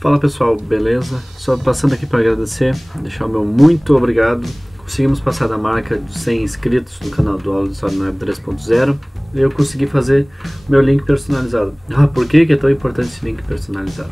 Fala pessoal, beleza? Só passando aqui para agradecer, deixar o meu muito obrigado. Conseguimos passar da marca de 100 inscritos no canal do Aula do História na Web 3.0 e eu consegui fazer meu link personalizado. Ah, por que, que é tão importante esse link personalizado?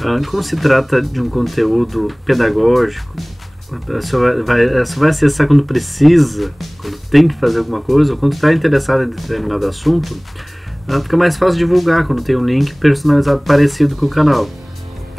Ah, como se trata de um conteúdo pedagógico, vai, vai, vai acessar quando precisa, quando tem que fazer alguma coisa, ou quando está interessado em determinado assunto, ah, fica mais fácil divulgar quando tem um link personalizado parecido com o canal.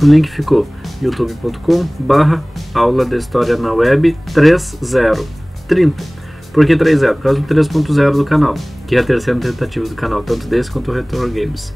O link ficou youtube.com barra aula de história na web 3030. Por que 3.0? Por causa do 3.0 do canal, que é a terceira tentativa do canal, tanto desse quanto o Retro Games.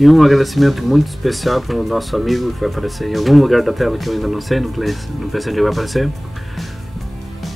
E um agradecimento muito especial para o nosso amigo que vai aparecer em algum lugar da tela que eu ainda não sei, no PC onde vai aparecer.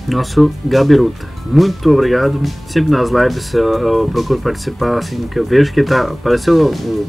Nosso Gabiruta. Muito obrigado. Sempre nas lives eu, eu procuro participar assim que eu vejo que tá. Apareceu o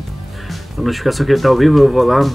a notificação que ele está ao vivo, eu vou lá,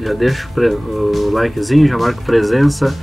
já deixo o likezinho, já marco presença,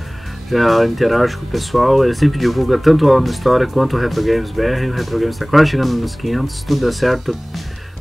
já interajo com o pessoal. Ele sempre divulga tanto o Aula História quanto o Retro Games BR. O Retro Games está quase chegando nos 500, se tudo der certo.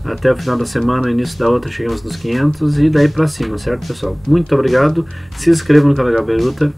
Até o final da semana, início da outra, chegamos nos 500 e daí pra cima, certo, pessoal? Muito obrigado. Se inscreva no canal Gaberuta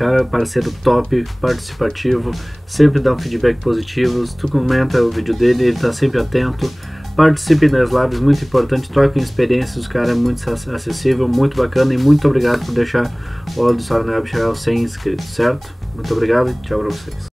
cara, parceiro top, participativo, sempre dá um feedback positivo. Se tu comenta o vídeo dele, ele tá sempre atento. Participe das lives, muito importante, troquem experiências, o cara é muito acessível, muito bacana e muito obrigado por deixar o Aula do Web chegar aos 100 inscritos, certo? Muito obrigado e tchau pra vocês.